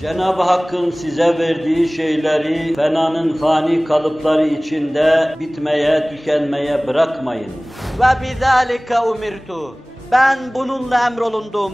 Cenab-ı Hakk'ın size verdiği şeyleri fenanın fani kalıpları içinde bitmeye, tükenmeye bırakmayın. Ve bizalike umirtu. Ben bununla emrolundum.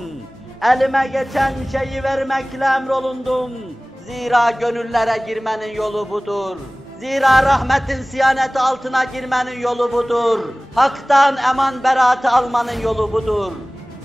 Elime geçen şeyi vermekle emrolundum. Zira gönüllere girmenin yolu budur. Zira rahmetin siyaneti altına girmenin yolu budur. Hak'tan eman beraatı almanın yolu budur.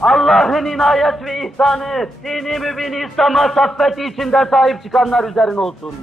Allah'ın inayet ve ihsanı, dini mübin İslam'a saffeti içinde sahip çıkanlar üzerine olsun.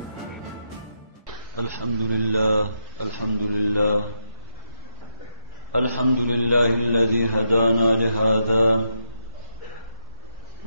Elhamdülillah, elhamdülillah. Elhamdülillahillezî hedâna lihâzâ.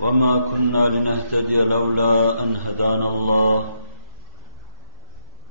وما كنا لنهتدي لولا أن هدانا الله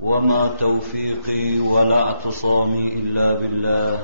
وما توفيقي ولا اعتصامي إلا بالله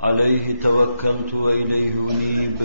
عليه توكلت وإليه أنيب.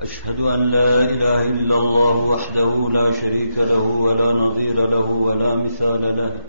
أشهد أن لا إله إلا الله وحده لا شريك له ولا نظير له ولا مثال له.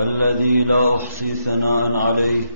الذي لا أحصي ثناء عليه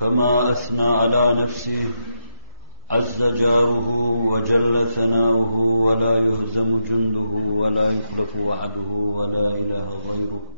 كما أثنى على نفسه. عز جاره وجل ثناؤه ولا يهزم جنده ولا يخلف وعده ولا إله غيره.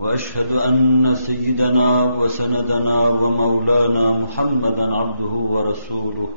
وأشهد أن سيدنا وسندنا ومولانا محمدا عبده ورسوله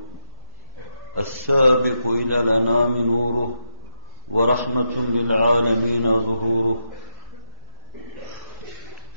السابق إلى الأنام نوره ورحمة للعالمين ظهوره.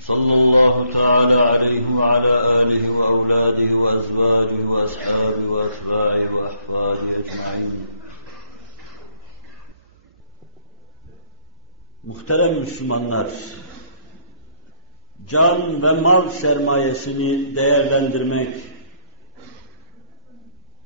صلى الله تعالى عليه وعلى آله وأولاده وأزواجه وأصحابه وأتباعه وأحفاده أجمعين. Muhterem Müslümanlar, can ve mal sermayesini değerlendirmek,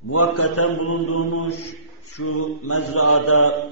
muhakkaten bulunduğumuz şu mezraada,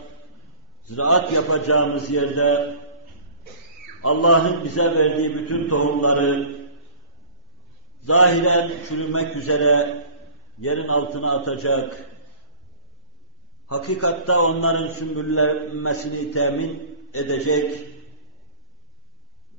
ziraat yapacağımız yerde Allah'ın bize verdiği bütün tohumları zahiren çürümek üzere yerin altına atacak, hakikatta onların sümbüllenmesini temin edecek,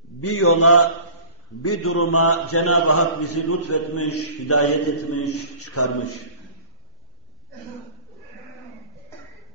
bir yola, bir duruma Cenab-ı Hak bizi lütfetmiş, hidayet etmiş, çıkarmış.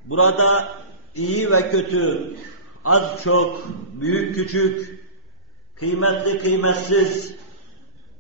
Burada iyi ve kötü, az çok, büyük küçük, kıymetli kıymetsiz,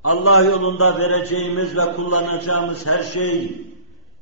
Allah yolunda vereceğimiz ve kullanacağımız her şey,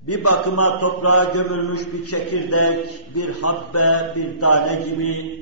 bir bakıma toprağa gömülmüş bir çekirdek, bir habbe, bir tane gibi,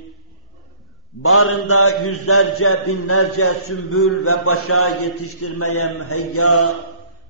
Barında yüzlerce, binlerce sümbül ve başa yetiştirmeye müheyya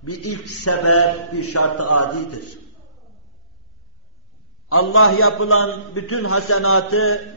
bir ilk sebep, bir şart-ı adidir. Allah yapılan bütün hasenatı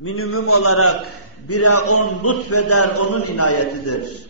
minimum olarak bire on lütfeder, onun inayetidir.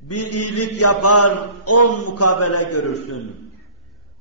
Bir iyilik yapar, on mukabele görürsün.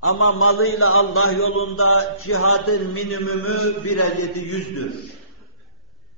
Ama malıyla Allah yolunda cihadın minimumu bire yedi yüzdür.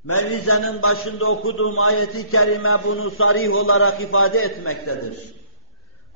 Mevliza'nın başında okuduğum ayeti kerime bunu sarih olarak ifade etmektedir.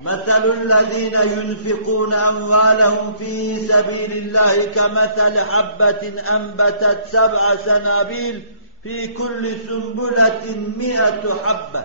مَثَلُ الَّذ۪ينَ يُنْفِقُونَ أَمْوَالَهُمْ ف۪ي سَب۪يلِ اللّٰهِ كَمَثَلِ حَبَّةٍ أَنْبَتَتْ سَبْعَ سَنَابِيلٍ ف۪ي كُلِّ سُنْبُلَةٍ مِئَةُ حَبَّةٍ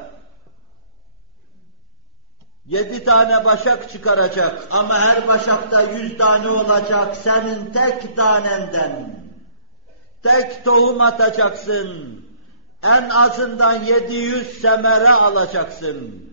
Yedi tane başak çıkaracak ama her başakta yüz tane olacak senin tek tanenden. Tek tohum atacaksın. En azından 700 semere alacaksın.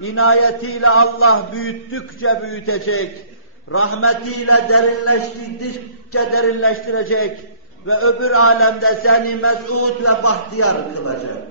İnayetiyle Allah büyüttükçe büyütecek. Rahmetiyle derinleştirdikçe derinleştirecek. Ve öbür alemde seni mesut ve bahtiyar kılacak.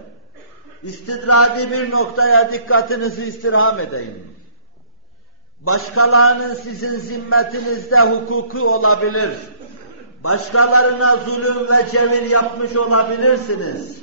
İstidradi bir noktaya dikkatinizi istirham edeyim. Başkalarının sizin zimmetinizde hukuku olabilir başkalarına zulüm ve cevir yapmış olabilirsiniz.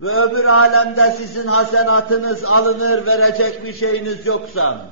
Ve öbür alemde sizin hasenatınız alınır, verecek bir şeyiniz yoksa,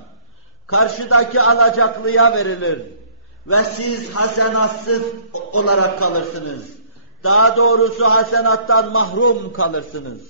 karşıdaki alacaklıya verilir ve siz hasenatsız olarak kalırsınız. Daha doğrusu hasenattan mahrum kalırsınız.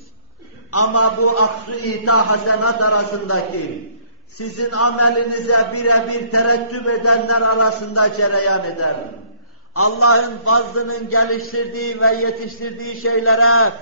Ama bu aksu ita hasenat arasındaki sizin amelinize birebir terettüp edenler arasında cereyan eder. Allah'ın fazlının geliştirdiği ve yetiştirdiği şeylere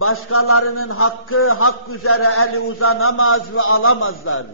başkalarının hakkı hak üzere eli uzanamaz ve alamazlar.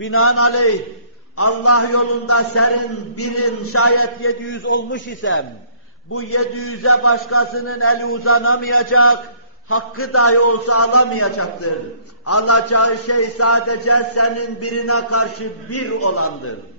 Binaenaleyh Allah yolunda senin birin şayet 700 olmuş isem bu 700'e başkasının eli uzanamayacak, hakkı dahi olsa alamayacaktır. Alacağı şey sadece senin birine karşı bir olandır.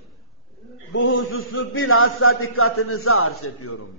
Bu hususu bilhassa dikkatinize arz ediyorum.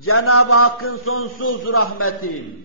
Cenab-ı Hakk'ın sonsuz rahmeti,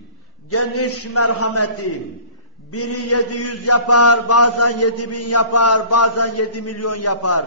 geniş merhameti, biri 700 yapar, bazen 7000 yapar, bazen 7 milyon yapar.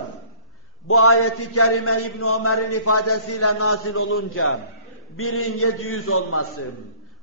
Bu ayeti kerime İbn Ömer'in ifadesiyle nazil olunca birin 700 olması.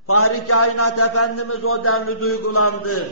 Fahri Kainat Efendimiz o denli duygulandı.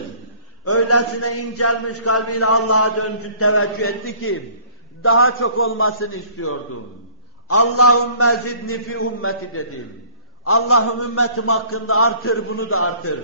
Öylesine incelmiş kalbiyle Allah'a döndü teveccüh etti ki daha çok olmasını istiyordum. Allahümme zidni fi ümmeti dedim. Allah'ım ümmetim hakkında artır bunu da artır.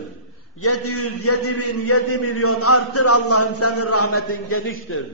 700, 7 bin, 7 milyon artır Allah'ım senin rahmetin geniştir.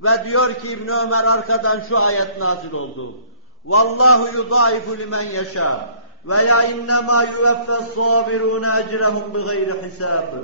Ve diyor ki İbn Ömer arkadan şu ayet nazil oldu. Vallahu yudaifu limen yeşâ veya innema yuvaffes sabirun ecrehum bigayri hisab.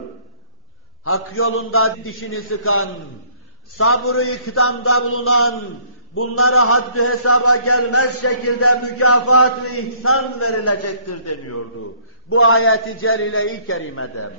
Hak yolunda dişini sıkan, sabrı ikdamda bulunan, bunlara haddi hesaba gelmez şekilde mükafat ve ihsan verilecektir deniyordu. Bu ayeti celile-i kerimede.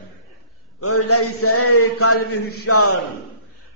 Öyleyse ey kalbi hüşyar,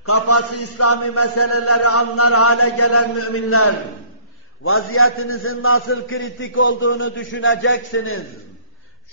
kafası İslami meseleleri anlar hale gelen müminler, vaziyetinizin nasıl kritik olduğunu düşüneceksiniz.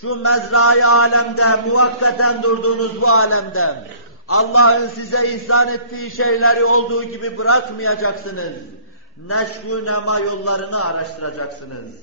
Şu mezrayı alemde, muvakkaten durduğunuz bu alemde, Allah'ın size ihsan ettiği şeyleri olduğu gibi bırakmayacaksınız. Neşvu nema yollarını araştıracaksınız.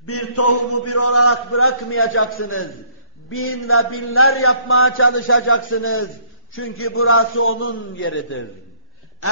Bir tohumu bir olarak bırakmayacaksınız. Bin ve binler yapmaya çalışacaksınız. Çünkü burası onun yeridir.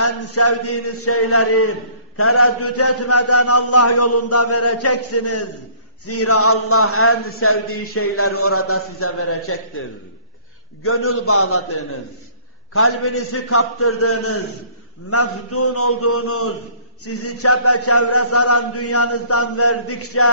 En sevdiğiniz şeyleri tereddüt etmeden Allah yolunda vereceksiniz. Zira Allah en sevdiği şeyleri orada size verecektir. Gönül bağladığınız, kalbinizi kaptırdığınız, meftun olduğunuz, sizi çepeçevre saran dünyanızdan verdikçe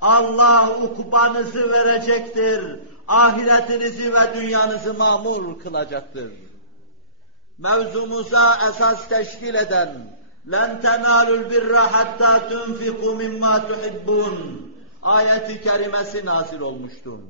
Allah ukubanızı verecektir. Ahiretinizi ve dünyanızı mamur kılacaktır. Mevzumuza esas teşkil eden لَنْ تَنَالُوا الْبِرَّ حَتَّى تُنْفِقُوا مِمَّا تُحِبُّونَ ayeti kerimesi nazil olmuştu.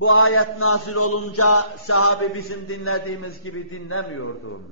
Bu ayet nazil olunca sahabi bizim dinlediğimiz gibi dinlemiyordu.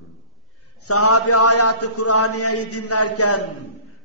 Sahabi hayatı Kur'aniye'yi dinlerken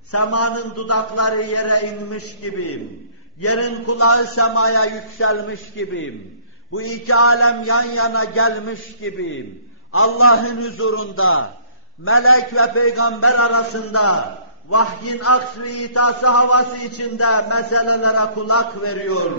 semanın dudakları yere inmiş gibi, yerin kulağı semaya yükselmiş gibi, bu iki alem yan yana gelmiş gibi, Allah'ın huzurunda, melek ve peygamber arasında, vahyin aks ve itası havası içinde meselelere kulak veriyor.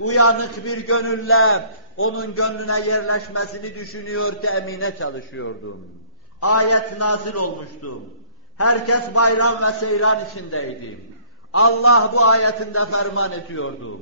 Uyanık bir gönülle onun gönlüne yerleşmesini düşünüyor, temine çalışıyordum. Ayet nazil olmuştu. Herkes bayram ve seyran içindeydi. Allah bu ayetinde ferman ediyordu.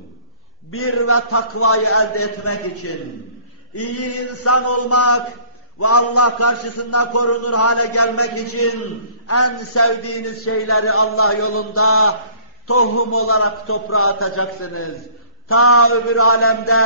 Bir ve takvayı elde etmek için, iyi insan olmak ve Allah karşısında korunur hale gelmek için en sevdiğiniz şeyleri Allah yolunda tohum olarak toprağa atacaksınız. Ta öbür alemde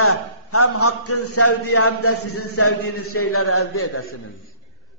hem Hakk'ın sevdiği hem de sizin sevdiğiniz şeyleri elde edesiniz.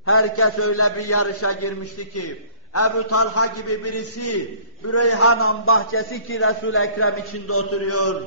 Herkes öyle bir yarışa girmişti ki, Ebu Talha gibi birisi, Büreyhanan bahçesi ki Resul-i Ekrem içinde oturuyor,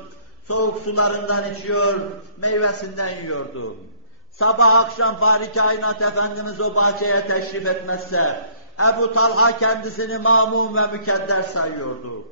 soğuk sularından içiyor, meyvesinden yiyordu. Sabah akşam Fahri Kainat Efendimiz o bahçeye teşrif etmezse, Ebu Talha kendisini mamum ve mükedder sayıyordu.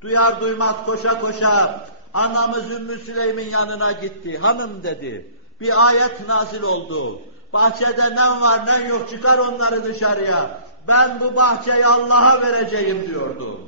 Duyar duymaz koşa koşa anamız Ümmü Süleym'in yanına gitti. Hanım dedi, bir ayet nazil oldu. Bahçede ne var ne yok çıkar onları dışarıya. Ben bu bahçeyi Allah'a vereceğim diyordu.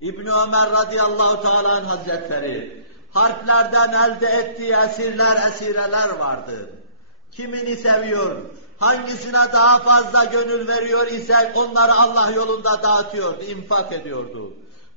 İbn Ömer radıyallahu teala hazretleri harplerden elde ettiği esirler, esireler vardı. Kimini seviyor, hangisine daha fazla gönül veriyor ise onları Allah yolunda dağıtıyordu, infak ediyordu.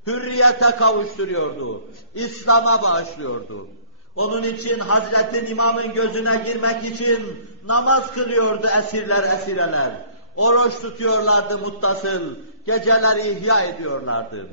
Hürriyete kavuşturuyordu, İslam'a bağışlıyordu. Onun için Hazretin İmam'ın gözüne girmek için namaz kılıyordu esirler, esireler. Oruç tutuyorlardı muttasıl, geceler ihya ediyorlardı.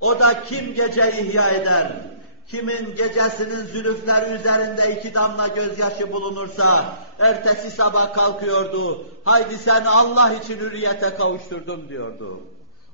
O da kim gece ihya eder, Kimin gecesinin zülüfleri üzerinde iki damla gözyaşı bulunursa, ertesi sabah kalkıyordu, haydi seni Allah için hürriyete kavuşturdum diyordu.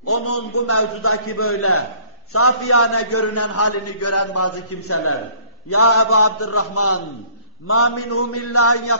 Onun bu mevzudaki böyle, safiyane görünen halini gören bazı kimseler, Ya Ebu Abdurrahman, ma minhum illa en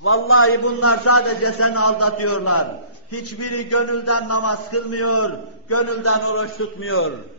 vallahi bunlar sadece seni aldatıyorlar. Hiçbiri gönülden namaz kılmıyor, gönülden oruç tutmuyor.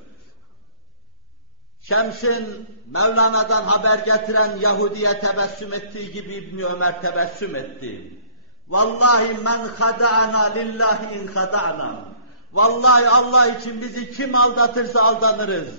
Şems'in Mevlana'dan haber getiren Yahudi'ye tebessüm ettiği gibi İbni Ömer tebessüm etti. Vallahi men hada'ana lillahi in hada'na. Vallahi Allah için bizi kim aldatırsa aldanırız.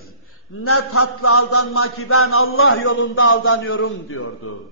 Ne tatlı aldanma ki ben Allah yolunda aldanıyorum diyordu.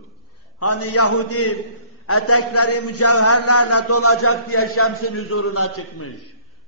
Hani Yahudi etekleri mücevherlerle dolacak diye Şems'in huzuruna çıkmış.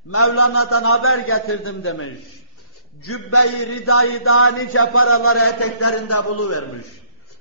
Mevlana'dan haber getirdim demiş. Cübbeyi, ridayı daha nice paraları eteklerinde buluvermiş.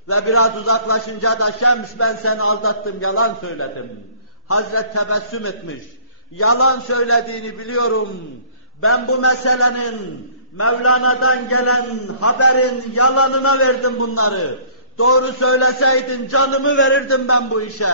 Ve biraz uzaklaşınca da Şems ben seni aldattım, yalan söyledim. Hazret tebessüm etmiş. Yalan söylediğini biliyorum. Ben bu meselenin Mevlana'dan gelen haberin yalanına verdim bunları. Doğru söyleseydin canımı verirdim ben bu işe.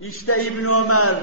İşte İbn Ömer,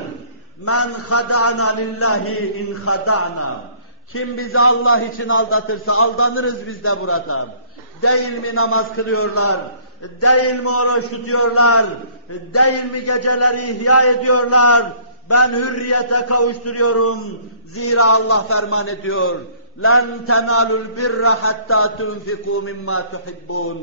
men hada'na lillahi in hada'na. Kim bizi Allah için aldatırsa aldanırız biz de burada. Değil mi namaz kılıyorlar? Değil mi oruç tutuyorlar? Değil mi geceleri ihya ediyorlar? Ben hürriyete kavuşturuyorum. Zira Allah ferman ediyor. لَنْ تَنَالُوا الْبِرَّ حَتَّى تُنْفِقُوا مِمَّا تُحِبُّونَ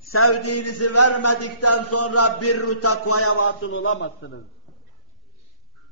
Sevdiğinizi vermedikten sonra birru takvaya vasıl olamazsınız.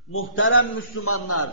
Muhterem Müslümanlar,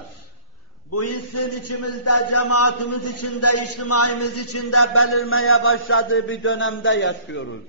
bu hissin içimizde, cemaatimiz içinde, içtimaimiz içinde belirmeye başladığı bir dönemde yaşıyoruz.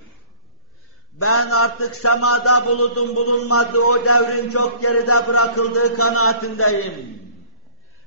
Ben artık semada bulundum bulunmadı o devrin çok geride bırakıldığı kanaatindeyim.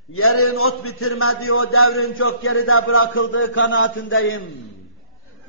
Yerin ot bitirmediği o devrin çok geride bırakıldığı kanaatindeyim.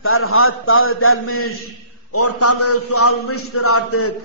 Ferhat dağı delmiş, ortalığı su almıştır artık.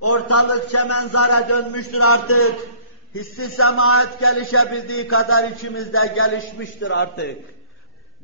Ortalık çemenzara dönmüştür artık. Hissi semaat gelişebildiği kadar içimizde gelişmiştir artık.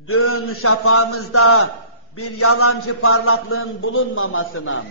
Dün şafağımızda bir yalancı parlaklığın bulunmamasına,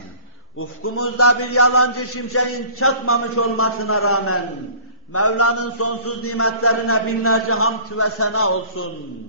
ufkumuzda bir yalancı şimşeğin çatmamış olmasına rağmen, Mevla'nın sonsuz nimetlerine binlerce hamd ve sena olsun.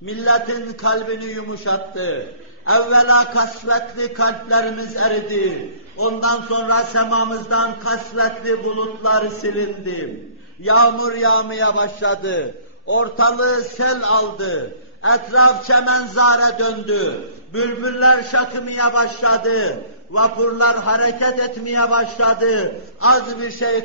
Milletin kalbini yumuşattı. Evvela kasvetli kalplerimiz eridi. Ondan sonra semamızdan kasvetli bulutlar silindi. Yağmur yağmaya başladı. Ortalığı sel aldı. Etraf çemenzare döndü. Bülbüller şakımaya başladı. Vapurlar hareket etmeye başladı. Az bir şey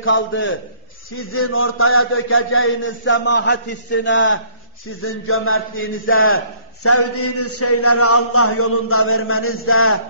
kaldı. Sizin ortaya dökeceğiniz semahat hissine, sizin cömertliğinize, sevdiğiniz şeyleri Allah yolunda vermenizde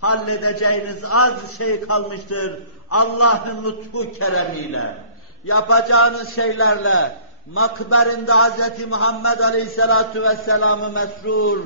halledeceğiniz az şey kalmıştır. Allah'ın lütfu keremiyle, yapacağınız şeylerle, makberinde Hz. Muhammed Aleyhisselatu Vesselam'ı mesrur,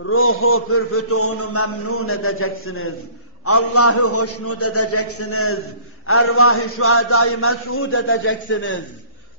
ruhu pürfütuğunu memnun edeceksiniz. Allah'ı hoşnut edeceksiniz. Ervah-ı şuhadayı mes'ud edeceksiniz.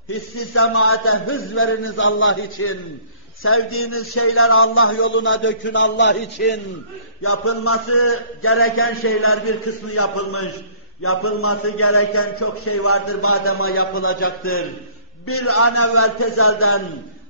Hissi semaate hız veriniz Allah için. Sevdiğiniz şeyler Allah yoluna dökün Allah için. Yapılması gereken şeyler bir kısmı yapılmış. Yapılması gereken çok şey vardır badema yapılacaktır. Bir an evvel tezelden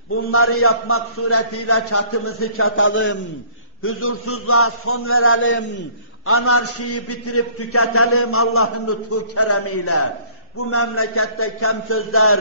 bunları yapmak suretiyle çatımızı çatalım. Huzursuzluğa son verelim. Anarşiyi bitirip tüketelim Allah'ın lütfu keremiyle. Bu memlekette kem sözler,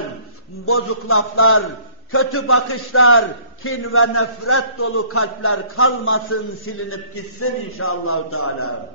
bozuk laflar, kötü bakışlar, kin ve nefret dolu kalpler kalmasın, silinip gitsin inşallah Teala.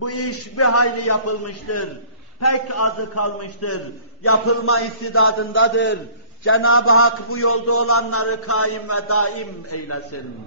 Bu iş bir hayli yapılmıştır. Pek azı kalmıştır. Yapılma istidadındadır. Cenab-ı Hak bu yolda olanları kaim ve daim eylesin.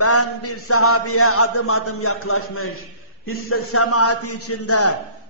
Ben bir sahabiye adım adım yaklaşmış, hisse semaati içinde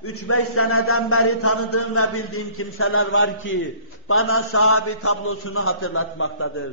üç beş seneden beri tanıdığım ve bildiğim kimseler var ki bana sahabi tablosunu hatırlatmaktadır.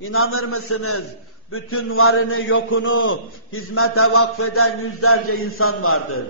İnanır mısınız? Bütün varını yokunu hizmete vakfeden yüzlerce insan vardır.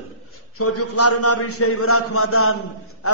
Çocuklarına bir şey bırakmadan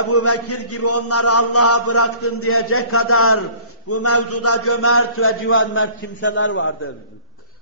Ebu Bekir gibi onları Allah'a bıraktım diyecek kadar bu mevzuda cömert ve civan mert kimseler vardır.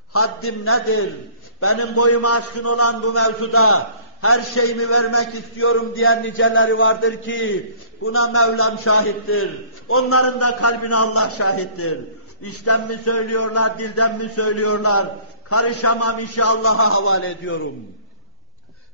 Haddim nedir? Benim boyuma aşkın olan bu mevzuda her şeyimi vermek istiyorum diyen niceleri vardır ki buna Mevlam şahittir. Onların da kalbine Allah şahittir. İşten mi söylüyorlar, dilden mi söylüyorlar? Karışamam işi Allah'a havale ediyorum.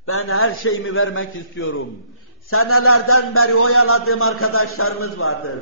Ben her şeyimi vermek istiyorum. Senelerden beri oyaladığım arkadaşlarımız vardır.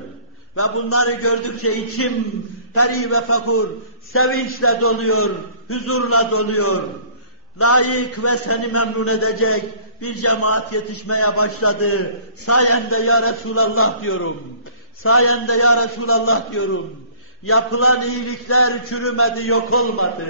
Ve bunları gördükçe içim peri ve fakur sevinçle doluyor, huzurla doluyor. Layık ve seni memnun edecek bir cemaat yetişmeye başladı. Sayende ya Resulallah diyorum. Sayende ya Resulallah diyorum. Yapılan iyilikler çürümedi, yok olmadı.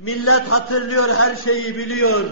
Millet hatırlıyor, her şeyi biliyor.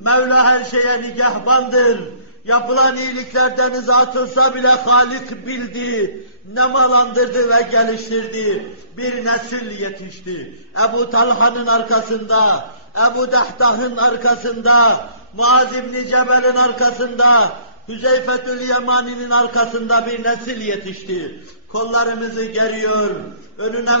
Mevla her şeye nigahbandır. Yapılan iyilikler denize atılsa bile Halik bildi, nemalandırdı ve geliştirdi. Bir nesil yetişti. Ebu Talha'nın arkasında, Ebu Dehtah'ın arkasında, Muaz İbni Cebel'in arkasında, Hüzeyfetül Yemani'nin arkasında bir nesil yetişti. Kollarımızı geriyor, önüne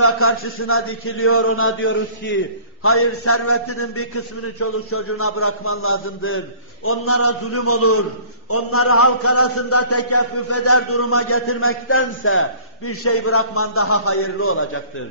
ve karşısına dikiliyor, ona diyoruz ki, hayır servetinin bir kısmını çoluk çocuğuna bırakman lazımdır. Onlara zulüm olur, onları halk arasında tekeffüf eder duruma getirmektense bir şey bırakman daha hayırlı olacaktır.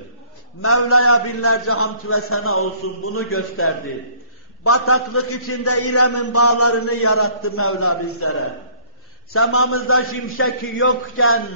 Mevla'ya binlerce hamd ve sena olsun bunu gösterdi. Bataklık içinde İrem'in bağlarını yarattı Mevla bizlere. Semamızda şimşek yokken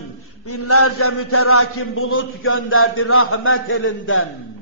binlerce müterakim bulut gönderdi rahmet elinden.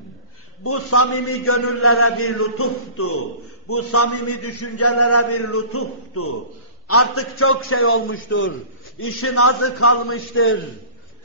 Bu samimi gönüllere bir lütuftu. Bu samimi düşüncelere bir lütuftu. Artık çok şey olmuştur. İşin azı kalmıştır.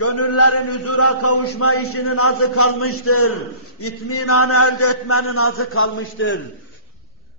Gönüllerin huzura kavuşma işinin azı kalmıştır. İtminanı elde etmenin azı kalmıştır.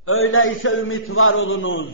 Öyleyse ümit var olunuz.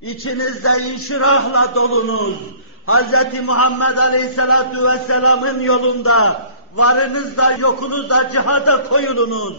İçinizde inşirahla dolunuz. Hz. Muhammed Aleyhisselatü Vesselam'ın yolunda varınızda yokunuzda cihada koyulunuz.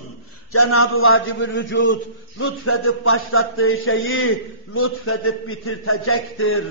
Cenab-ı Vacib-ül Vücud lütfedip başlattığı şeyi lütfedip bitirtecektir.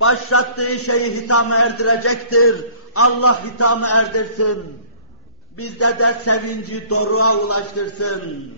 Başlattığı şeyi hitama erdirecektir. Allah hitamı erdirsin. Bizde de sevinci doruğa ulaştırsın.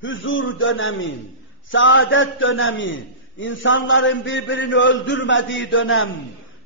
Huzur dönemi, saadet dönemi, insanların birbirini öldürmediği dönem,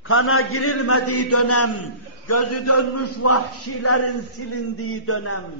kana girilmediği dönem, gözü dönmüş vahşilerin silindiği dönem,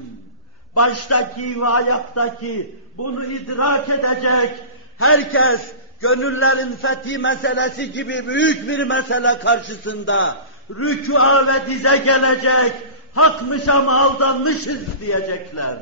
baştaki ve ayaktaki bunu idrak edecek herkes gönüllerin fethi meselesi gibi büyük bir mesele karşısında rükûa ve dize gelecek, hakmış ama aldanmışız diyecekler.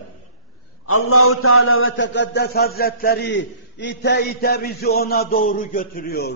Allahu Teala ve Tekaddes Hazretleri ite ite bizi ona doğru götürüyor.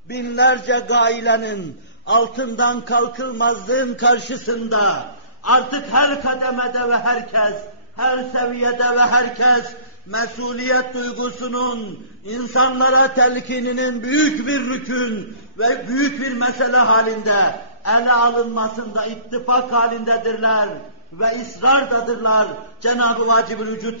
Binlerce gailenin altından kalkılmazlığın karşısında artık her kademede ve herkes, her seviyede ve herkes mesuliyet duygusunun insanlara telkininin büyük bir rükün ve büyük bir mesele halinde ele alınmasında ittifak halindedirler ve ısrardadırlar. Cenab-ı Vacib-ül Vücud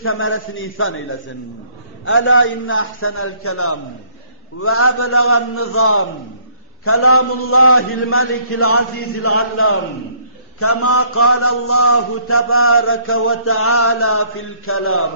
semeresini ihsan eylesin. Ela inne ahsenel kelam ve eblegan nizam kelamullahil melikil azizil allam كما قال الله تبارك وتعالى في الكلام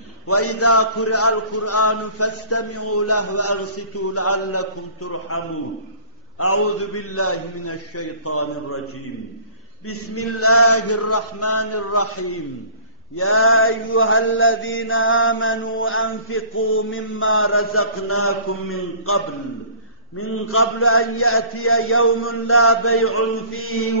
وإذا قرأ القرآن فاستمعوا له وأنصتوا لعلكم ترحمون أعوذ بالله من الشيطان الرجيم. بسم الله الرحمن الرحيم. يا أيها الذين آمنوا أنفقوا مما رزقناكم من قبل. من قبل أن يأتي يوم لا بيع فيه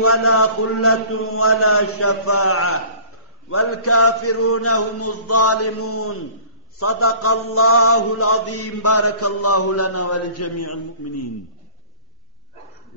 ولا خلة ولا شفاعة. والكافرون هم الظالمون. صدق الله العظيم. بارك الله لنا ولجميع المؤمنين.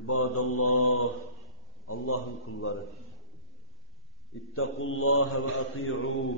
İbadallah, Allah'ın kulları. İttakullâhe ve ati'ûh.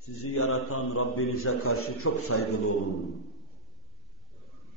Sizi yaratan Rabbinize karşı çok saygılı olun.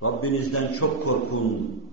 Rabbinizden çok korkun.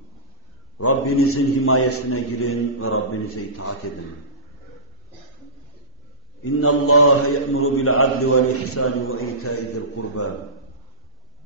Rabbinizin himayesine girin ve Rabbinize itaat edin. İnna Allah ya'muru bil adli vel ihsani ve ita'i zil kurba.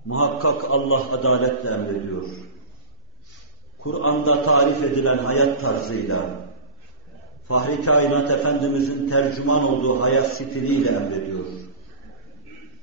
Muhakkak Allah adaletle emrediyor. Kur'an'da tarif edilen hayat tarzıyla, Fahri Kainat Efendimizin tercüman olduğu hayat stiliyle emrediyor.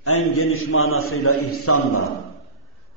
en geniş manasıyla ihsanla,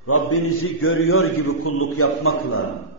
Rabbinizi görüyor gibi kulluk yapmakla,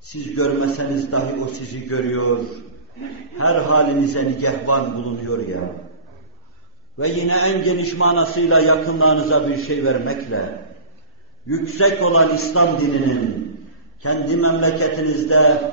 siz görmeseniz dahi o sizi görüyor, her halinize nigehban bulunuyor ya. Ve yine en geniş manasıyla yakınlarınıza bir şey vermekle, yüksek olan İslam dininin kendi memleketinizde,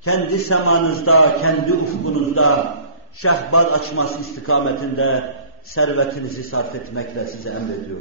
kendi semanızda, kendi ufkunuzda şehbal açması istikametinde servetinizi sarf etmekle size emrediyor.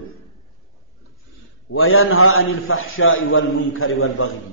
وَيَنْهَا عَنِ الْفَحْشَاءِ وَالْمُنْكَرِ وَالْبَغِيِ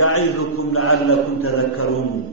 يَعِذُكُمْ لَعَلَّكُمْ تَذَكَّرُونَ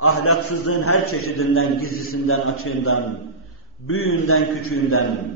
Ahlaksızlığın her çeşidinden, gizlisinden, açığından, büyüğünden, küçüğünden,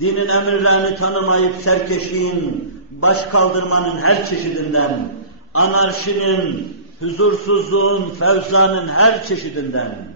dinin emirlerini tanımayıp serkeşliğin, baş kaldırmanın her çeşidinden, anarşinin, huzursuzluğun, fevzanın her çeşidinden,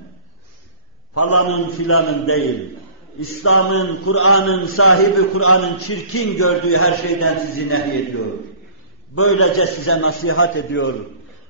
falanın filanın değil, İslam'ın, Kur'an'ın, sahibi Kur'an'ın çirkin gördüğü her şeyden sizi nehyediyor. Böylece size nasihat ediyor.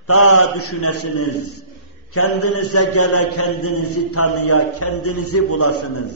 Ta düşünesiniz, kendinize gele kendinizi tanıya, kendinizi bulasınız.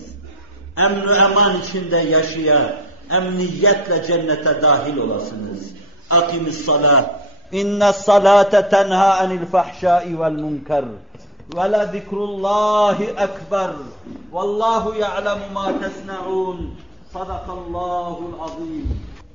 Emn-i eman içinde yaşaya, emniyetle cennete dahil olasınız. Akimis salat. إن الصلاة تنهى عن الفحشاء والمنكر ولذكر الله أكبر والله يعلم ما تصنعون صدق الله العظيم